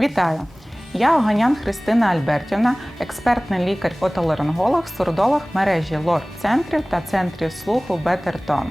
Вітаю! Я Оганян Христина Альбертівна, експертний лікар-отоларинголог, сурдолог мережі лор-центрів та центрів слуху Tone.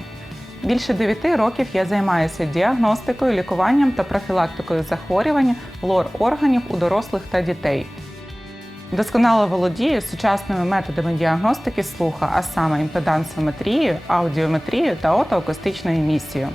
Більше 9 років я займаюся діагностикою, лікуванням та профілактикою захворювань лор-органів у дорослих та дітей. Досконало володію сучасними методами діагностики слуха, а саме імпедансометрією, аудіометрією та отоакустичною емісією.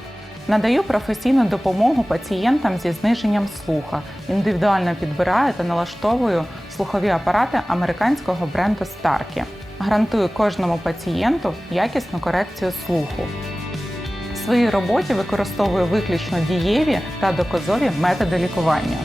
Надаю професійну допомогу пацієнтам зі зниженням слуха, індивідуально підбираю та налаштовую слухові апарати американського бренду Starkey. Гарантую кожному пацієнту якісну корекцію слуху. В своїй роботі використовую виключно дієві та доказові методи лікування.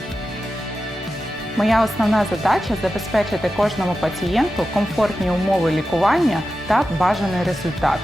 Моя основна задача забезпечити кожному пацієнту комфортні умови лікування та бажаний результат.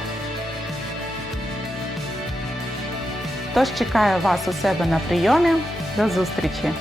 Тож чекаю вас у себе на прийомі. До зустрічі!